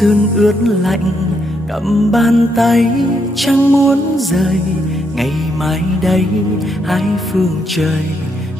sương ướt lạnh, cầm bàn tay chẳng muốn rời. Ngày mai đây, hai phương trời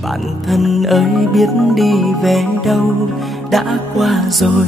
bản thân ơi biết đi về đâu. Đã qua rồi,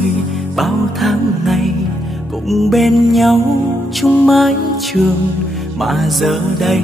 bao tháng ngày cùng bên nhau chung mái trường. Mà giờ đây,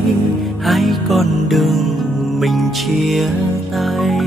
hai con đường mình chia tay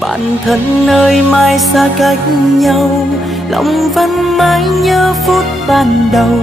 bạn thân ơi, mai xa cách nhau, lòng vẫn mãi nhớ phút ban đầu.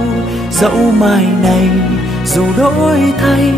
Dẫu mai này, dù đổi thay,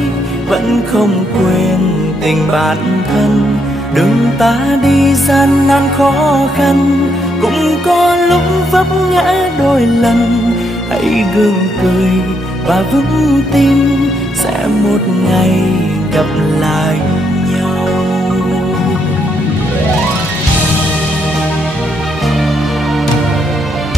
vẫn không quên tình bạn thân. Đừng ta đi gian nan khó khăn, cũng có lúc vấp ngã đôi lần. Hãy gương cười và vững tin, sẽ một ngày gặp lại.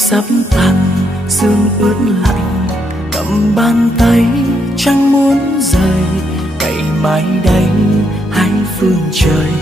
Sắp tan, sương ướt lạnh, cầm bàn tay chẳng muốn rời. Ngày mai đây, hai phương trời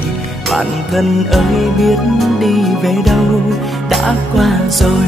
bản thân ơi biết đi về đâu? Đã qua rồi,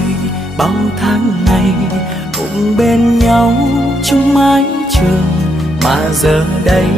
bao tháng ngày, cùng bên nhau chung mái trường. Mà giờ đây,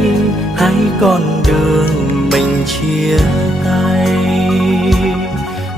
hai con đường mình chia tay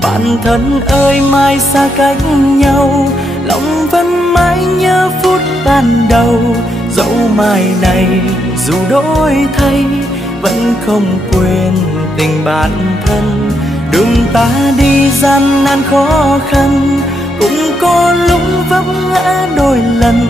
bạn thân ơi, mai xa cách nhau. Lòng vẫn mãi nhớ phút ban đầu. Dẫu mai này dù đổi thay, vẫn không quên tình bạn thân. Đường ta đi gian nan khó khăn, cũng có lúc vấp ngã đôi lần.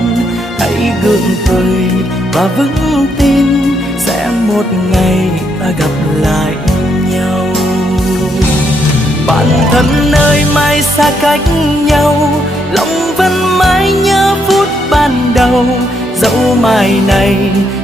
Hãy gượng cười và vững tin, sẽ một ngày ta gặp lại bạn thân nơi mai xa cách nhau, lòng vẫn mãi nhớ phút ban đầu. Dẫu mai này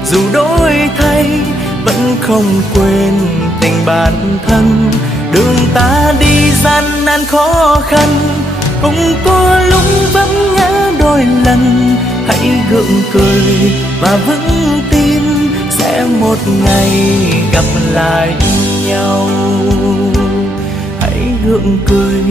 dù đổi thay, vẫn không quên tình bạn thân. Đường ta đi gian nan khó khăn, cũng có lúc vấp ngã đôi lần. Hãy gượng cười và vững tin, sẽ một ngày gặp lại nhau. hãy gượng cười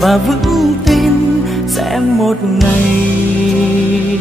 và vững tin sẽ một ngày.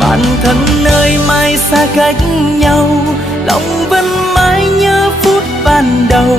Bạn thân nơi mai xa cách nhau, lòng vẫn mãi nhớ phút ban đầu.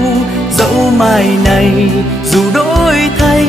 Dẫu mai này dù đổi thay,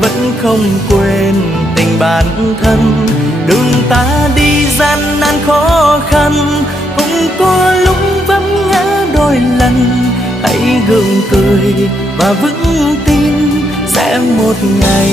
vẫn không quên tình bạn thân. Đường ta đi gian nan khó khăn, cũng có lúc hãy gượng cười và vững tin sẽ một ngày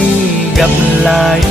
gặp lại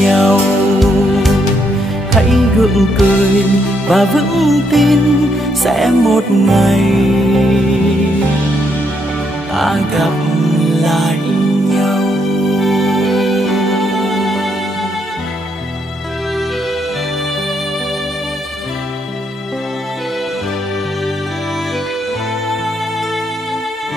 nhau. Hãy gượng cười và vững tin sẽ một ngày ta gặp lại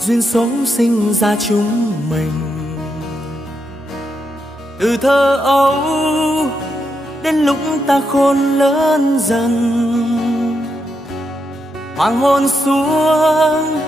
duyên số sinh ra chúng mình. Từ thơ ấu, đến lúc ta khôn lớn dần. Hoàng hôn xuống,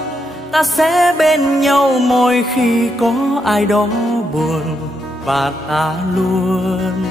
ta sẽ bên nhau mỗi khi có ai đó buồn. Và ta luôn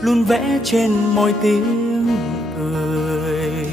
luôn vẽ trên môi tiếng cười.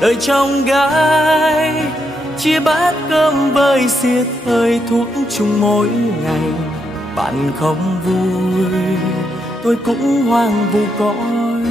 Đời trong gái chia bát cơm với xiết hơi thuốc chung mỗi ngày. Bạn không vui, tôi cũng hoang vu cõi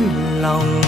lòng.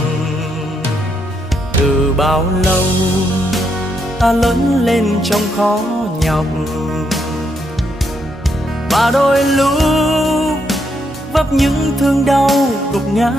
Từ bao lâu, ta lớn lên trong khó nhọc. Và đôi lúc, vấp những thương đau gục ngã.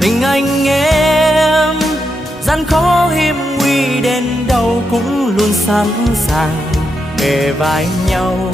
Tình anh em gian khó hiểm nguy đến đâu cũng luôn sẵn sàng kề vai nhau.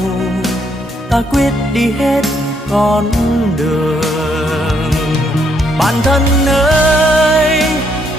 Ta quyết đi hết con đường. Bản thân ơi,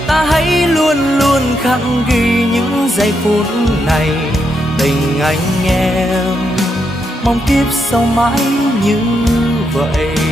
ta hãy luôn luôn khắc ghi những giây phút này. Tình anh em, mong kiếp sau mãi như vậy.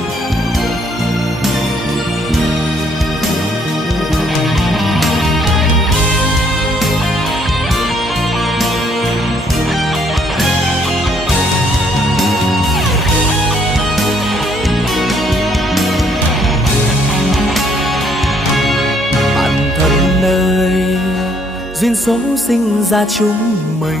Sinh ra chúng mình.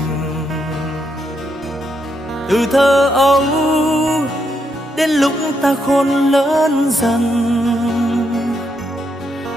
Từ thơ ấu đến lúc ta khôn lớn dần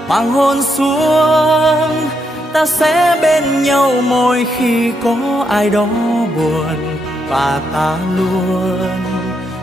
mang hôn xuống ta sẽ bên nhau mỗi khi có ai đó buồn. Và ta luôn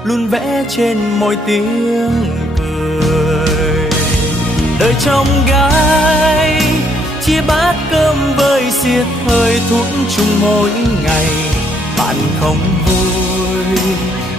luôn vẽ trên môi tiếng cười. Đời trong gái chia bát cơm với xiết hơi thuốc chung mỗi ngày. Bạn không vui,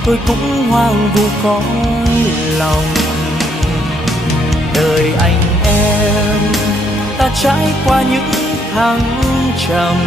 tôi cũng hoang vu cõi lòng. Đời anh em, ta trải qua những thăng trầm.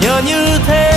Nhờ như thế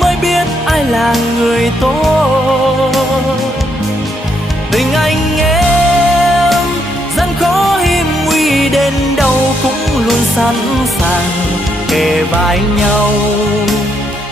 mới biết ai là người tốt. Sẵn sàng kề vai nhau.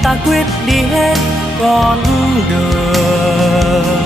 Ta quyết đi hết con đường.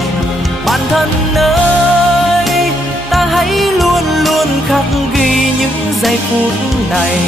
Bản thân ơi, ta hãy luôn luôn khắc ghi những giây phút này.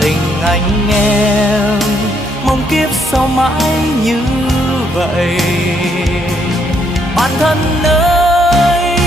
Tình anh em, mong kiếp sau mãi như vậy. Bản thân ơi,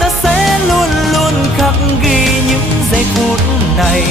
ta sẽ luôn luôn khắc ghi những giây phút này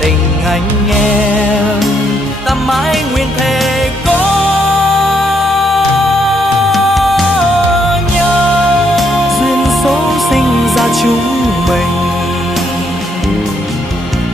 tình anh em, ta mãi nguyện thề có nhau. Duyên số sinh ra chúng mình,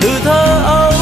từ thơ ấu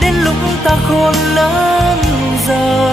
đến lúc ta khôn lớn dần.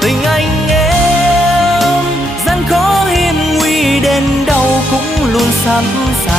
Tình anh em, gian khó hiểm nguy đến đâu cũng luôn sẵn sàng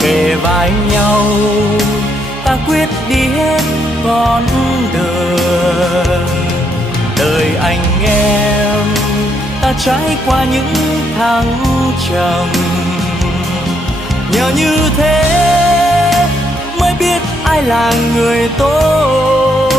kề vai nhau. Ta quyết đi hết con đường. Đời anh em, ta trải qua những thăng trầm. Nhờ như thế mới biết ai là người tốt.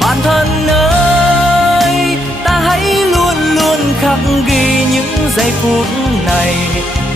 Bản thân ơi, ta hãy luôn luôn khắc ghi những giây phút này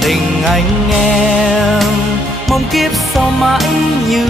tình anh em mong kiếp sau mãi như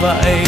vậy.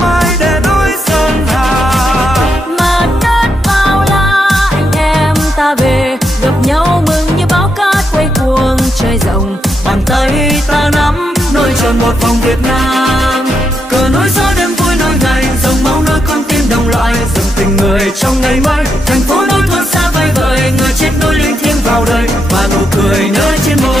rồi một phòng Việt Nam. Cờ nối gió đêm vui nối ngày, dòng máu nối con tim đồng loại. Dòng tình người trong ngày mai, thành phố nối thôn xa vây vời. Người chết nối linh thiêng vào đời, và nụ cười nơi trên môi.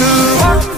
New York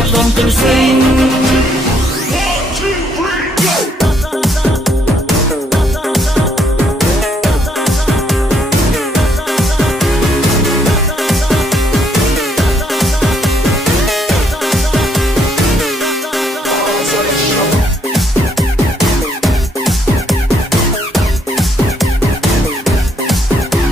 por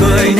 cười